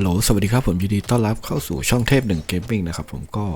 ฮัลโหล สวัสดีครับผมยินดีต้อนรับเข้าสู่ช่องเทพหนึ่งเกมมิ่งนะครับผมก็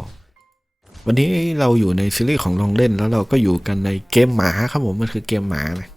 วันนี้เราอยู่ในซีรีส์ของลองเล่นแล้วเราก็อยู่กันในเกมหมาครับผมมันคือเกมหมาเลย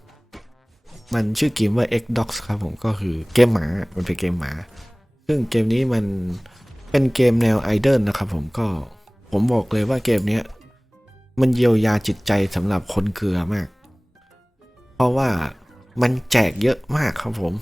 มันชื่อเกมว่า X Dogs ครับผมก็คือเกมหมามันเป็นเกมหมา ซึ่งเกมนี้มันเป็นเกมแนวไอดอลนะครับผมก็ผมบอกเลยว่าเกมนี้มันเยียวยาจิตใจสำหรับคนเกลือมาก เพราะว่ามันแจกเยอะมากครับผม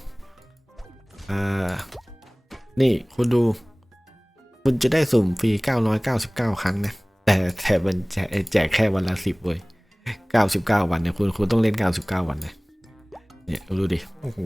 อ่า นี่คุณดู คุณจะได้สุ่มฟรี 999 ครั้งนะ แต่แต่มันแจกแจกแค่วันละสิบเว้ย99 วันเนี่ยคุณคุณต้องเล่น 99 วันนะเนี่ยดูดิโอ้โห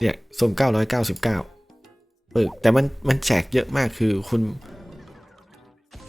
เนี่ยสุ่ม999เออแต่มันมันแจกเยอะมากคือคุณ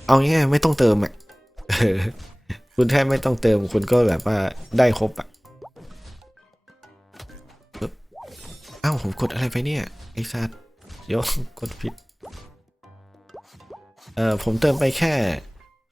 เอาง่ายๆไม่ต้องเติมอะเออคุณแทบไม่ต้องเติมคุณก็แบบว่าได้ครบอะปึ๊บอ้าวผมกดอะไรไปเนี่ยไอ้สัตว์เดี๋ยวกดผิด เอ่อ ผมเติมไปแค่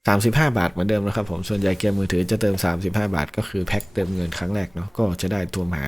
35 บาทเหมือนเดิมนะครับผม ส่วนใหญ่เกมมือถือจะเติม 35 บาท ก็คือแพ็คเติมเงินครั้งแรกเนาะ ก็จะได้ตัวหมา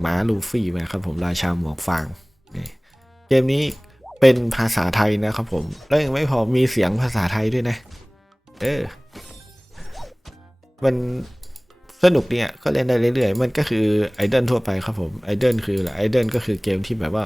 หมาลูฟี่มาครับผมราชาหมวกฟางนี่เกมนี้เป็นภาษาไทยนะครับผม แล้วยังไม่พอมีเสียงภาษาไทยด้วยนะ เออ มัน สนุกเนี่ยก็เล่นได้เรื่อยๆ มันก็คือไอเดนทั่วไปครับผมไอเดนคืออะไรไอเดนก็คือเกมที่แบบว่า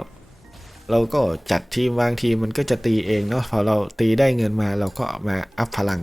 เราก็จัดทีมวางทีมมันก็จะตีเองเนาะพอเราตีได้เงินมาเราก็มาอัพพลัง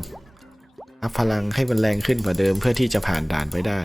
อัพพลังให้มันแรงขึ้นกว่าเดิมเพื่อที่จะผ่านด่านไปได้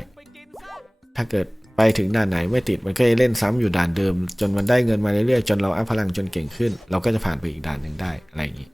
ถ้าเกิดไปถึงด่านไหนไม่ติดมันก็จะเล่นซ้ำอยู่ด่านเดิม จนมันได้เงินมาเรื่อยๆจนเราอัพพลังจนเก่งขึ้น เราก็จะผ่านไปอีกด่านหนึ่งได้อะไรอย่างนี้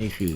นี่คือ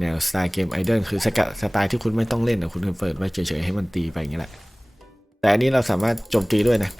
แนวสไตล์เกมไอเดนคือสกสไตล์ที่คุณไม่ต้องเล่นนะคุณเปิดไว้เฉยๆให้มันตีไปอย่างนี้แหละ แต่อันนี้เราสามารถโจมตีด้วยนะ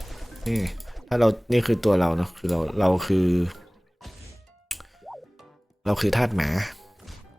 นี่ถ้าเรานี่คือตัวเราเนาะคือเราเราคือ เราคือทาสหมา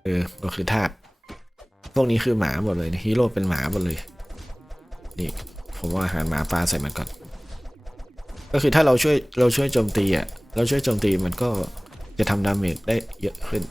เออเราคือทาสพวกนี้คือหมาหมดเลยนะฮีโร่เป็นหมาหมดเลยนี่ผมว่าอาหารหมาปลาใส่มันก่อน ก็คือถ้าเราช่วยเราช่วยโจมตีอะเราช่วยโจมตีมันก็จะทำดาเมจได้เยอะขึ้น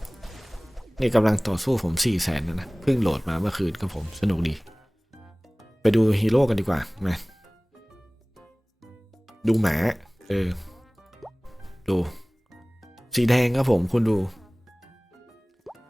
นี่กำลังต่อสู้ผมสี่แสนนะนะเพิ่งโหลดมาเมื่อคืนกับผมสนุกดี ไปดูฮีโร่กันดีกว่ามาดูหมา เออ ดู สีแดงครับผมคุณดู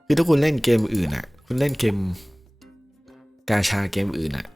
คือถ้าคุณเล่นเกมอื่นอะ คุณเล่นเกม กาชาเกมอื่นอะ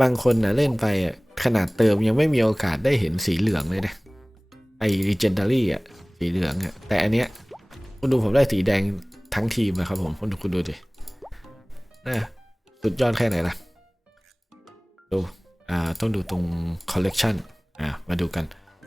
บางคนนะเล่นไปอะขนาดเติมยังไม่มีโอกาสได้เห็นสีเหลืองเลยนะ ไอ้ legendary อะ สีเหลืองอะ แต่อันเนี้ย คุณดูผมได้สีแดง ทั้งทีมนะครับผมคุณดูคุณดูดินะสุดยอดแค่ไหนล่ะ ดูอ่าต้องดูตรง collection อะมาดูกัน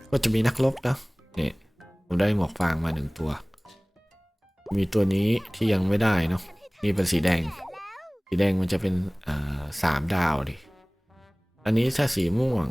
ก็จะมีนักรบนะนี่ผมได้หมวกฟางมาหนึ่งตัว มีตัวนี้ที่ยังไม่ได้เนาะนี่เป็นสีแดง สีแดงมันจะเป็นอ่าสามดาวดิอันนี้ถ้าสีม่วง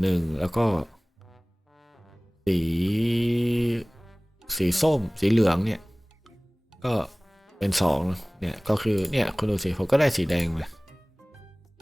หนึ่งแล้วก็ สี สีส้ม สีเหลืองเนี่ย ก็เป็นสองเนี่ยก็คือเนี่ยคุณดูสิผมก็ได้สีแดงมา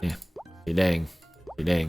เนี่ยสีแดงสีแดง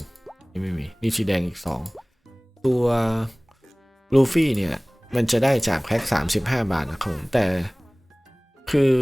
นี่ไม่มีนี่สีแดงอีกสองตัวลูฟี่เนี่ยมันจะได้จากแพ็คสามสิบห้าบาทนะครับผมแต่คือ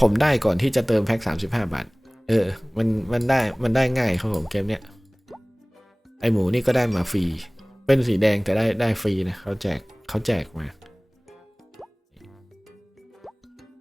ผมได้ก่อนที่จะเติมแพ็คสามสิบห้าบาท เออ มัน มันได้ มันได้ง่ายครับผมเกมเนี้ย ไอหมูนี่ก็ได้มาฟรี เป็นสีแดงแต่ได้ได้ฟรีนะเขาแจกเขาแจกมา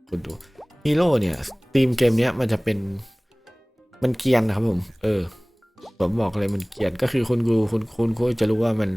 คุณดูฮีโร่เนี่ยทีมเกมเนี้ยมันจะเป็นมันเกียนนะครับผม เออ ผมบอกเลยมันเกียดก็คือคุณกูคุณคุณคุณจะรู้ว่ามัน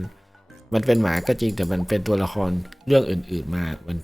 มันเป็นหมาก็จริงแต่มันเป็นตัวละครเรื่องอื่น ๆมา มัน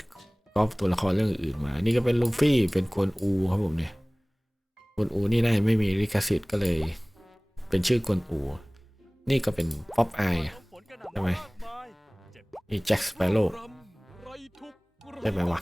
ก๊อปตัวละครเรื่องอื่นมา นี่ก็เป็นลูฟี่เป็นกวนอูครับผมเนี่ยกวนอูนี่น่าจะไม่มีลิขสิทธิ์ก็เลย เป็นชื่อกวนอู นี่ก็เป็นป๊อปไอใช่ไหมนี่แจ็คสเปโร่ใช่ไหมวะ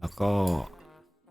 แล้วก็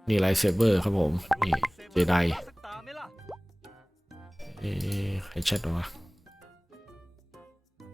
นี่ไลท์เซเบอร์ครับผม นี่เจไดเอ๊ใครแชทวะ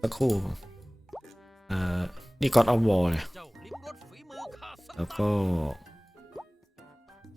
สักครู่อ่านี่กอดออฟวอลเลยแล้วก็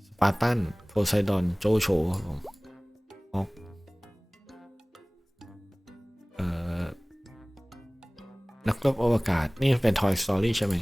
สปาร์ตันโพไซดอนโจโฉครับผมออกเอ่อนักรบอวกาศ นี่เป็น Toy Story ใช่ไหม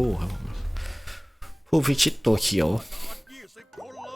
ครู่ครับผมผู้พิชิตตัวเขียว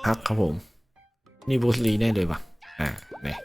ฮักครับผม นี่บูสลีแน่เลยปะอ่าเนี่ย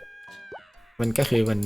มันก็คือมัน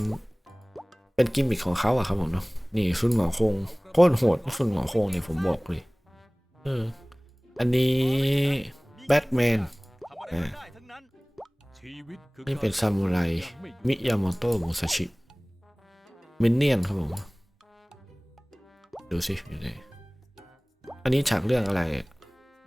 เป็นกิมมิคของเขาอะครับผมเนาะนี่ซุนหงอคงโคตรโหดซุนหงอคงเนี่ยผมบอกเลยเอออันนี้แบทแมนอ่านี่เป็นซามูไรมิยาโมโตะมุซาชิมินเนียนครับผม ดูสิอยู่ไหน อันนี้ฉากเรื่องอะไร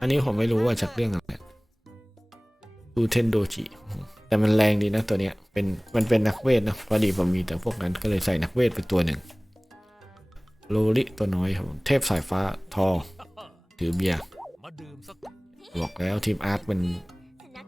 อันนี้ผมไม่รู้ว่าฉากเรื่องอะไรดูเทนโดจิ แต่มันแรงดีนะตัวเนี้ย เป็นมันเป็นนักเวทนะพอดีผมมีแต่พวกนั้นก็เลยใส่นักเวทไปตัวหนึ่งโลลิตัวน้อยครับเทพสายฟ้าทอถือเบียร์บอกแล้วทีมอาร์ตมัน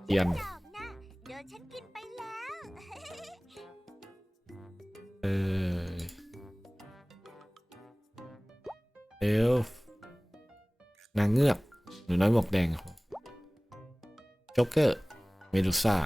เยียน กแดงครับผมโจ๊กเกอร์ เมดูซ่า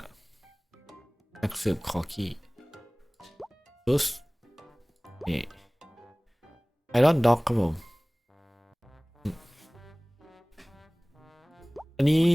นักสืบคอคีซุสนี่ไอรอนด็อกครับผม อันนี้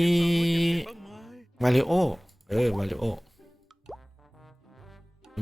มมาริโอ เออ มาริโอ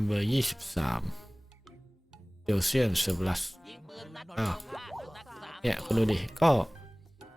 เบอร์ยี่สิบสามเดลเซียนเซอร์บลัสอ้าวเนี่ย คุณดูดิ ก็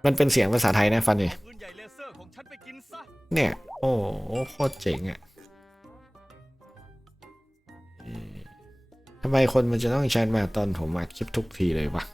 มันเป็นเสียงภาษาไทยนะฟังดิปืนใหญ่เนี่ย โอ้โหโคตรเจ๋งอะ่ะทำไมคนมันจะต้องแชทมาตอนผมอัดคลิปทุกทีเลยวะ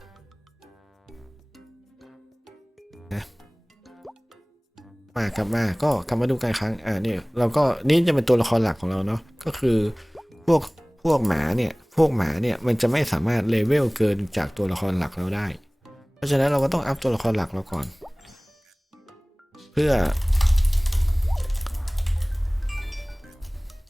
มาครับมาก็กลับมาดูกันครั้งอ่าเนี่ยเราก็นี่จะเป็นตัวละครหลักของเราเนาะก็คือพวกพวกหมาเนี่ยพวกหมาเนี่ยมันจะไม่สามารถเลเวลเกินจากตัวละครหลักเราได้ ราะฉะนั้นเราก็ต้องอัพตัวละครหลักเราก่อน เพื่อ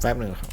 แป๊บหนึ่งครับ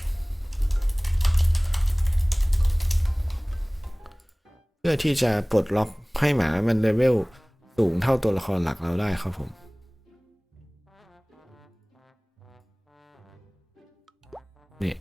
เพื่อที่จะปลดล็อกให้หมามันเลเวลสูงเท่าตัวละครหลักเราได้ครับผมนี่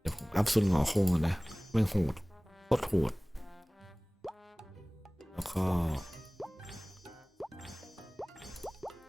เดี๋ยวผมอัพซุนหงอคงก่อนนะแม่โหดโคตรโหด แล้วก็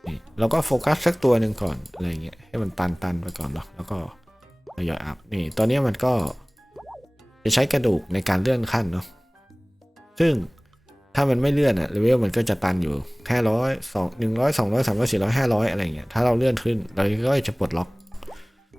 นี่เราก็โฟกัสสักตัวหนึ่งก่อนอะไรเงี้ยให้มันตันตันไปก่อนเนาะแล้วก็ทยอยอัพนี่ตอนนี้มันก็จะใช้กระดูกในการเลื่อนขั้นเนาะซึ่งถ้ามันไม่เลื่อนอะเลเวลมันก็จะตันอยู่แค่ร้อยสองหนึ่งร้อยสองร้อยสามร้อยสี่ร้อยห้าร้อยอะไรเงี้ยถ้าเราเลื่อนขึ้นเราก็จะปลดล็อก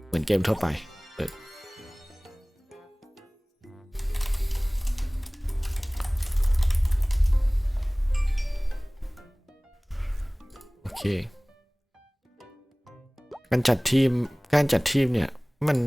เหมือนเกมทั่วไป เค การจัดทีม การจัดทีมเนี่ย มัน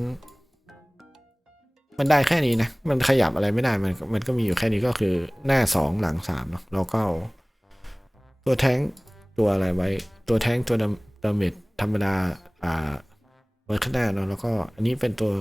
มันได้แค่นี้นะ มันขยับอะไรไม่ได้ มัน มันก็มีอยู่แค่นี้ก็คือหน้าสองหลังสามเนาะ เราก็เอาตัวแท้งตัวอะไรไว้ ตัวแท้งตัวดาเมจธรรมดา อ่าไว้ข้างหน้าเนาะ แล้วก็อันนี้เป็นตัว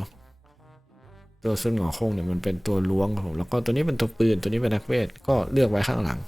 ตัวซึ่งหงอคงเนี่ยมันเป็นตัวล้วงครับผมแล้วก็ตัวนี้เป็นตัวปืนตัวนี้เป็นนักเวทก็เลือกไว้ข้างหลัง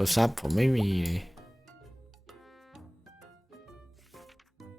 ตัวซับผมไม่มี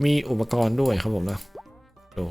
มีอุปกรณ์ด้วยครับผมนะดู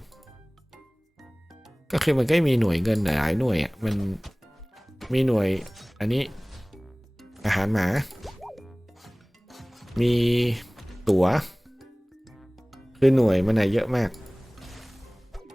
ก็คือมันก็มีหน่วยเงินหลายหน่วยอะมันมีหน่วย อันนี้ อาหารหมา มีตั๋ว คือหน่วยมันไหนเยอะมาก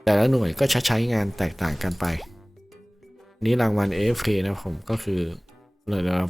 แต่ละหน่วยก็ใช้งานแตกต่างกันไป นี่รางวัล AFK นะผมก็คือเลยนะครับ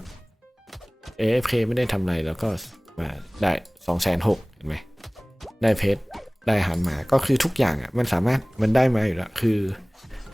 AFK ไม่ได้ทำอะไรแล้วก็มาได้สองแสนหกเห็นไหมได้เพชรได้อาหารหมาก็คือทุกอย่างอะมันสามารถมันได้มาอยู่แล้วคือ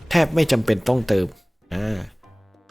แทบไม่จำเป็นต้องเติมอ่า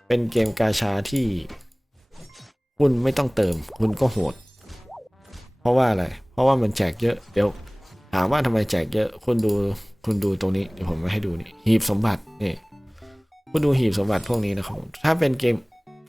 เป็นเกมกาชาที่คุณไม่ต้องเติม คุณก็โหด เพราะว่าอะไร เพราะว่ามันแจกเยอะเดี๋ยวถามว่าทำไมแจกเยอะ คุณดูคุณดูตรงนี้เดี๋ยวผมมาให้ดูนี่หีบสมบัตินี่คุณดูหีบสมบัติพวกนี้นะครับถ้าเป็นเกม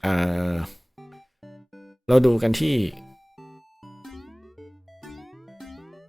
อ่า เราดูกันที่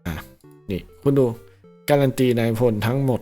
อะนี่คุณดูการันตีนายพลทั้งหมด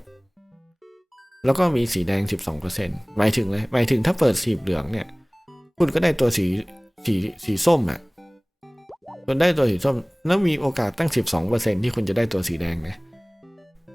แล้วก็มีสีแดง 12%หมายถึงเลยหมายถึงถ้าเปิดสีเหลืองเนี่ย คุณก็ได้ตัวสีสีสีส้มอะ่ะคุณได้ตัวสีส้มแล้วมีโอกาสตั้ง 12%ที่คุณจะได้ตัวสีแดงนะ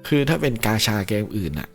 คือถ้าเป็นกาชาเกมอื่นอะ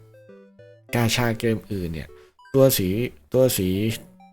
กาชาเกมอื่นเนี่ย ตัวสีตัวสี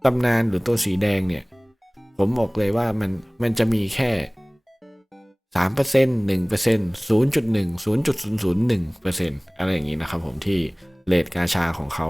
ตำนานหรือตัวสีแดงเนี่ย ผมบอกเลยว่ามันมันจะมีแค่สามเปอร์เซ็นต์หนึ่งเปอร์เซ็นต์ศูนย์จุดหนึ่งศูนย์จุดศูนย์ศูนย์หนึ่งเปอร์เซ็นต์อะไรอย่างนี้นะครับผมที่เลทกาชาของเขา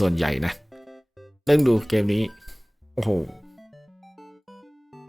ส่วนใหญ่นะเรื่องดูเกมนี้ โอ้โห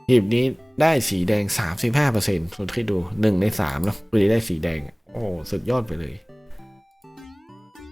หีบนี้ได้สีแดงสามสิบห้าเปอร์เซ็นต์คุณคิดดูหนึ่งในสามแล้วคุณได้สีแดง โอ้โห สุดยอดไปเลย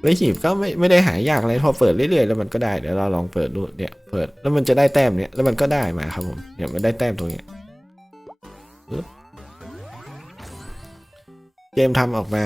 แล้หีบก็ไม่ไม่ได้หายากอะไรพอเปิดเรื่อยๆแล้วมันก็ได้เดี๋ยวเราลองเปิดดูเนี่ยเปิดแล้วมันจะได้แต้มเนี่ยแล้วมันก็ได้มาครับผมเนี่ยมันได้แต้มตรงเนี้ยเกมทำออกมา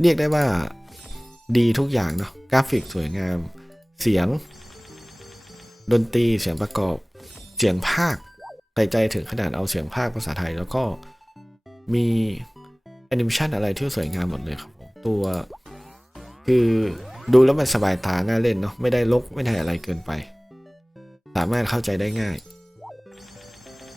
เรียกได้ว่าดีทุกอย่างเนาะกราฟิกสวยงาม เสียง ดนตรีเสียงประกอบเสียงภาคใส่ใจถึงขนาดเอาเสียงภาคภาษาไทย แล้วก็มีแอนิเมชันอะไรที่สวยงามหมดเลยครับ ตัว คือดูแล้วมันสบายตาน่าเล่นเนาะไม่ได้ลกไม่ได้อะไรเกินไป สามารถเข้าใจได้ง่าย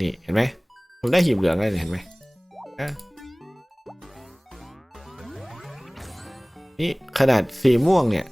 นี่เห็นไหมผมได้หีบเหลืองเนี่ยเห็นไหมนี่ขนาดสีม่วงเนี่ย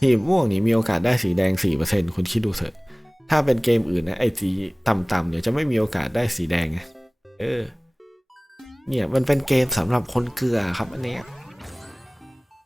สีบม่วงนี่มีโอกาสได้สีแดงสี่เปอร์เซ็นคุณคิดดูเถอะ ถ้าเป็นเกมอื่นนะไอ้สีต่ำๆเนี่ยจะไม่มีโอกาสได้สีแดงไงเออ เนี่ยมันเป็นเกมสำหรับคนเกลือครับ อันนี้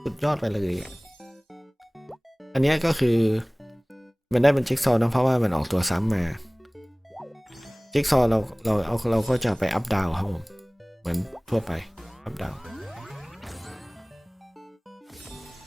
สุดยอดไปเลย อันนี้ก็คือ มันได้เป็นจิ๊กซอว์นะเพราะว่ามันออกตัวซ้ำมาจิ๊กซอว์เราเราเอาเราก็จะไปอัพดาวครับผมเหมือนทั่วไปอัพดาว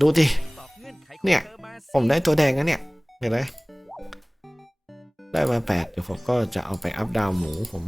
ดูดิตอบเงื่อนไขของเนี่ย ผมได้ตัวแดงนะเนี่ยเห็นไหมได้มาแปดเดี๋ยวผมก็จะเอาไปอัพดาวหมูผม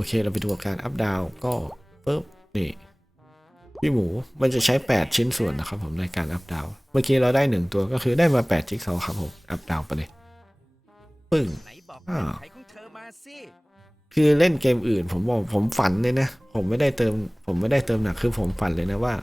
อเคเราไปดูการอัพดาวก็ปุ๊บนี่พี่หมูมันจะใช้ 8 ชิ้นส่วนนะครับผมในการอัพดาว เมื่อกี้เราได้หนึ่งตัวก็คือได้มา 8 จิ๊กซอว์ครับผม อัพดาวไปเลย ปึ้งไหนบอกอ้าวเงื่อนไขของเธอมาสิคือเล่นเกมอื่น ผมบอกผมฝันเลยนะ ผมไม่ได้เติม ผมไม่ได้เติมหนักคือผมฝันเลยนะว่า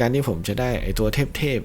การที่ผมจะได้ไอตัวเทพเทพ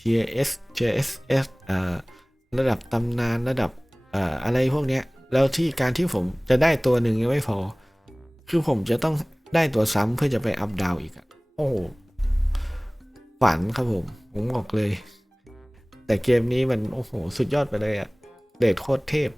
TS JSS อ่าระดับตำนานระดับอ่าอะไรพวกเนี้ย แล้วที่การที่ผมจะได้ตัวหนึ่งยังไม่พอ คือผมจะต้องได้ตัวซ้ำเพื่อจะไปอัพดาวอีกอะโอ้โหฝันครับผม ผมบอกเลย แต่เกมนี้มันโอ้โห สุดยอดไปเลยอะเดทโคตรเทพ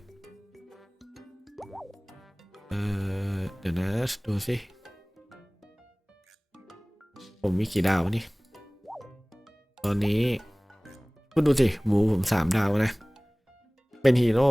เออเดี๋ยวนะดูสิ ผมมีกี่ดาวนี่ ตอนนี้ คุณดูสิหมูผมสามดาวนะ เป็นฮีโร่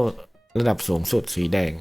ระดับสูงสุดสีแดง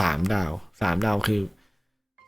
สามดาวสามดาวคือ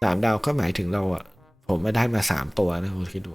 สามดาวก็หมายถึงเราอะผมมาได้มาสามตัวนะคุณคิดดู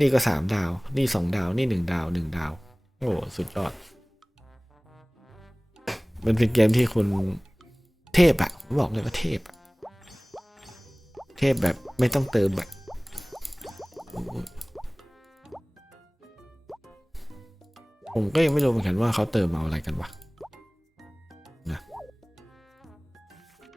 นี่ก็สามดาว นี่สองดาว นี่หนึ่งดาวหนึ่งดาว โอ้สุดยอด มันเป็นเกมที่คุณเทพอะผมบอกเลยว่าเทพเทพแบบไม่ต้องเติมอะโอ้โหผมก็ยังไม่รู้เหมือนกันว่าเขาเติมเอาอะไรกันวะ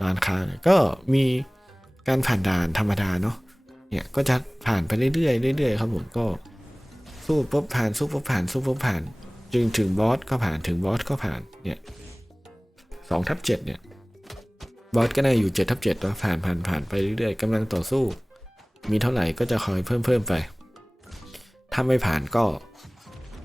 ร้านค้าเนี่ยก็มีการผ่านด่านธรรมดาเนาะเนี่ยก็จะผ่านไปเรื่อยๆเรื่อยๆครับผมก็สู้ปุ๊บผ่านสู้ปุ๊บผ่านสู้ปุ๊บผ่าน จึงถึงบอสก็ผ่านถึงบอสก็ผ่านเนี่ยสองทับเจ็ดเนี่ยบอสก็น่าอยู่เจ็ดทับเจ็ดตัวผ่านผ่านผ่านไปเรื่อยๆกำลังต่อสู้ มีเท่าไหร่ก็จะคอยเพิ่มเพิ่มไป ถ้าไม่ผ่านก็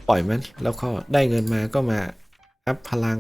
ปล่อยมัน แล้วก็ได้เงินมาก็มาอัพพลัง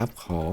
อัพของ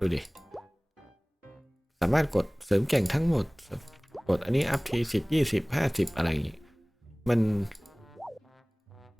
ดูดิ สามารถกดเสริมแก่งทั้งหมด กดอันนี้อัพทีสิบยี่สิบห้าสิบอะไรอย่างงี้ มัน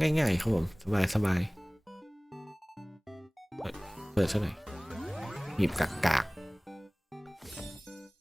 ง่ายๆครับผม สบายสบายเปิดเปิดซะหน่อยหยิบกากกาก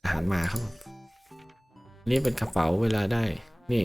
อาหารมาครับผมอันนี่เป็นกระเป๋าเวลาได้ นี่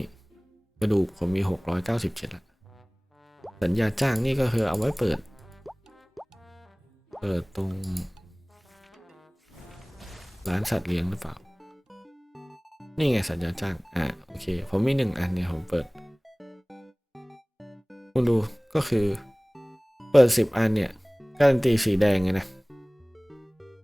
กระดูกผมมีหกร้อยเก้าสิบเจ็ดละ สัญญาจ้างนี่ก็คือเอาไว้เปิด เปิดตรง ร้านสัตว์เลี้ยงหรือเปล่า นี่ไงสัญญาจ้าง อ่าโอเค ผมมีหนึ่งอันเนี่ยผมเปิด คุณดูก็คือ เปิดสิบอันเนี่ยการันตีสีแดงไงนะ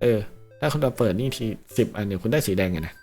เออ ถ้าคุณเราเปิดนี่ทีสิบอันเนี่ยคุณได้สีแดงไงนะ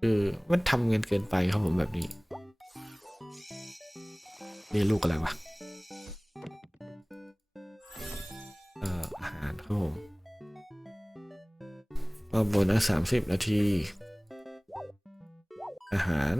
คือมันทำเงินเกินไปครับผมแบบนี้ นี่ลูกอะไรวะ เอ่ออาหารครับผม มาโบนัสสามสิบนาที อาหาร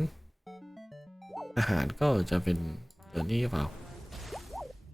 อาหารก็จะเป็นเดี๋ยวนี้เปล่า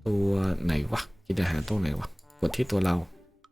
ตัวไหนวะ กินอาหารตรงไหนวะ กดที่ตัวเรา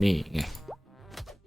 นี่ไง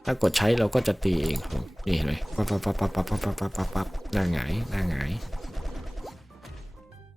ถ้ากดใช้เราก็จะตีเองผมนี่เห็นไหมปั๊บปั๊บปั๊บปั๊บปั๊บปั๊บปั๊บปั๊บปั๊บหน้าหงายหน้าหงาย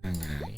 หน้าหงาย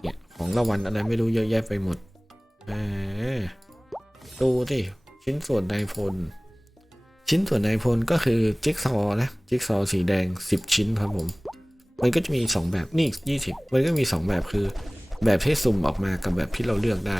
เนี่ยของรางวัลอะไรไม่รู้เยอะแยะไปหมด เออดูสิ ชิ้นส่วนไดโฟนชิ้นส่วนไดโฟนก็คือจิ๊กซอว์นะจิ๊กซอว์สีแดง 10 ชิ้นครับผม มันก็จะมี 2 แบบนี่ยี่สิบมันก็มี 2 แบบคือ แบบที่สุ่มออกมากับแบบที่เราเลือกได้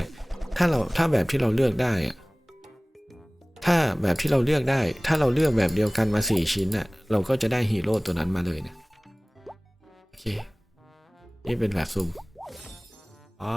ถ้าเราถ้าแบบที่เราเลือกได้อะถ้าแบบที่เราเลือกได้ ถ้าเราเลือกแบบเดียวกันมาสี่ชิ้นน่ะ เราก็จะได้ฮีโร่ตัวนั้นมาเลยเนี่ยโอเค นี่เป็นแบบสุ่มอ๋อ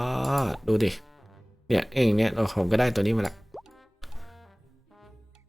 ดูดิ เนี่ยเองเนี่ยเราผมก็ได้ตัวนี้มาละ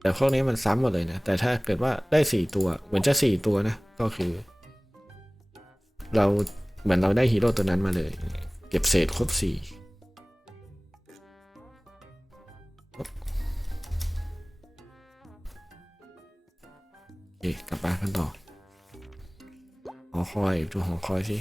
แต่พวกนี้มันซ้ำหมดเลยนะ แต่ถ้าเกิดว่าได้สี่ตัว เหมือนจะสี่ตัวนะ ก็คือ เราเหมือนเราได้ฮีโร่ตัวนั้นมาเลย เก็บเศษครบสี่โอเคกลับบ้านกันต่อหอคอยดูหอคอยสิ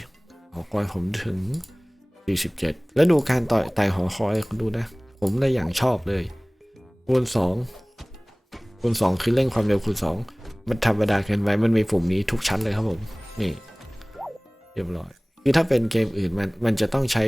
หอคอยผมถึง 47 แล้วดูการต่อยไต่หอคอยคุณดูนะ ผมได้อย่างชอบเลยคูณ2 คูณ2คือเร่งความเร็วคูณ2มันธรรมดาเกินไปมันมีปุ่มนี้ทุกชั้นเลยครับผม นี่เรียบร้อย คือถ้าเป็นเกมอื่นมันมันจะต้องใช้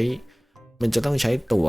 มันจะต้องใช้ตั๋ว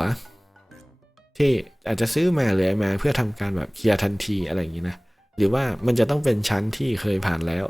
ที่อาจจะซื้อมาหรืออะไรมาเพื่อทำการแบบเคลียร์ทันทีอะไรอย่างนี้นะ หรือว่ามันจะต้องเป็นชั้นที่เคยผ่านแล้ว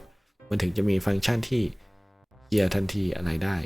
มันถึงจะมีฟังก์ชันที่เคลียร์ทันทีอะไรได้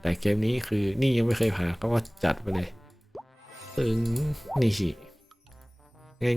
แต่เกมนี้คือนี่ยังไม่เคยผ่านเขาก็จัดไปเลย ตึงนี่สิ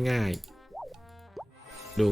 ง่ายๆ ดู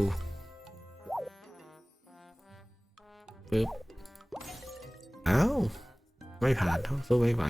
ปึ๊บอ้าว ไม่ผ่านเท่าสู้ไม่ไหว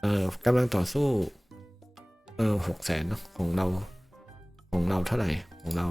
เอ่อกำลังต่อสู้ เออหกแสนของเรา ของเราเท่าไหร่ ของเรา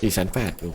สี่แสนแปดอยู่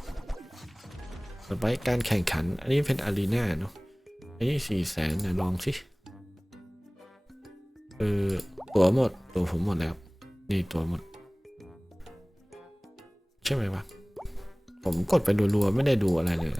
ต่อไปการแข่งขัน อันนี้เป็นอารีนาเนาะ อันนี้สี่แสนเนี่ยลองสิเออตัวหมดตัวผมหมดแล้ว นี่ตัวหมด ใช่ไหมวะผมกดไปรัวๆไม่ได้ดูอะไรเลย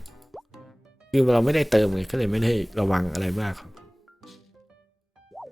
คือเราไม่ได้เติมไงก็เลยไม่ได้ระวังอะไรมากครับ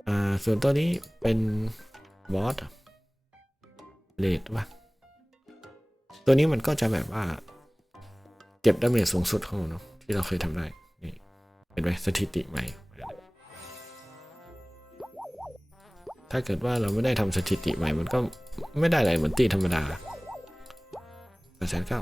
อ่า ส่วนตัวนี้เป็นบอสเลดวะตัวนี้มันก็จะแบบว่า เก็บดาเมจสูงสุดของเราเนาะที่เราเคยทำได้ นี่เห็นไหมสถิติใหม่ ถ้าเกิดว่าเราไม่ได้ทำสถิติใหม่ มันก็ไม่ได้อะไรเหมือนตีธรรมดา แสนเก้า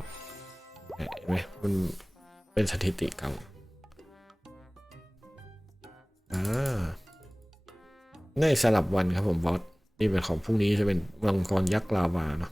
เห็นไหมมันเป็นสถิติเก่าอ่าในสลับวันครับผมบอสนี่เป็นของพรุ่งนี้จะเป็นมังกรยักษ์ลาวาเนาะ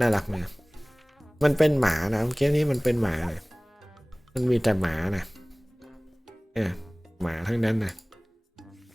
น่ารักไหมมันเป็นหมานะเกมนี้มันเป็นหมาเลยมันมีแต่หมานะเนี่ยหมาทั้งนั้นนะ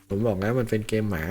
ผมบอกแล้วมันเป็นเกมหมา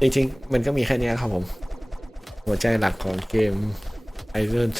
จริงๆ มันก็มีแค่นี้ครับผม หัวใจหลักของเกมไอเดน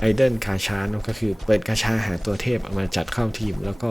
ไอเดนคาชาเนอะก็คือเปิดกาชาหาตัวเทพเอามาจัดเข้าทีม แล้วก็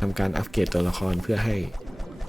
ทำการอัปเกรดตัวละครเพื่อให้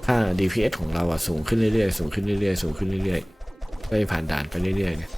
ค่า DPS ของเราอะสูงขึ้นเรื่อยๆ สูงขึ้นเรื่อยๆ สูงขึ้นเรื่อยๆ ไปผ่านด่านไปเรื่อยๆเนี่ย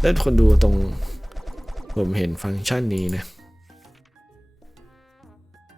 แล้วคนดูตรงผมเห็นฟังก์ชันนี้นะ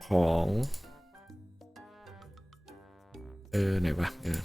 ของ เออ ไหนวะเออ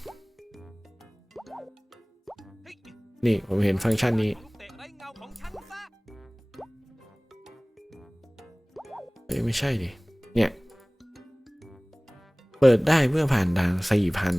นี่ผมเห็นฟังก์ชันนี้เตะไร้เงาของฉันซะเอ้ยไม่ใช่ดิ เนี่ย เปิดได้เมื่อผ่านด่านสี่พัน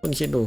คุณคิดดู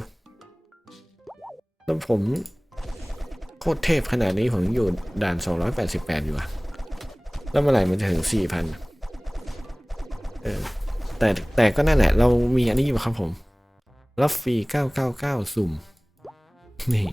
แล้วผมโคตรเทพขนาดนี้ผมอยู่ด่าน 288 อยู่อะแล้วเมื่อไหร่มันจะถึง 4,000 เออ แต่แต่ก็นั่นแหละ เรามีอันนี้อยู่ครับผม รับฟรี 999 สุ่ม นี่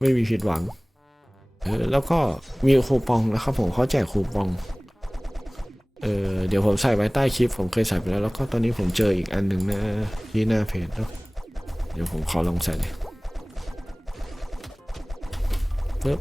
ไม่มีผิดหวัง เออแล้วก็มีคูปองนะครับผมเขาแจกคูปอง เออเดี๋ยวผมใส่ไว้ใต้คลิป ผมเคยใส่ไปแล้ว แล้วก็ตอนนี้ผมเจออีกอันหนึ่งนะที่หน้าเพจเนอะเดี๋ยวผมขอลองใส่เลยปึ๊บ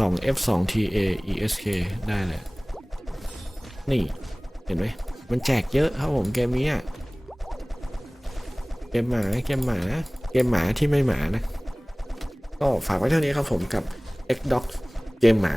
สอง F สอง TA ESK ได้เลย นี่ เห็นไหม มันแจกเยอะครับผมเกมนี้อะเกมหมา เกมหมา เกมหมาที่ไม่หมานะ ก็ฝากไว้เท่านี้ครับผมกับ X Doc เกมหมา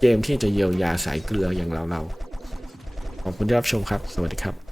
เกมที่จะเยียวยาสายเกลืออย่างเราเราขอบคุณที่รับชมครับ สวัสดีครับ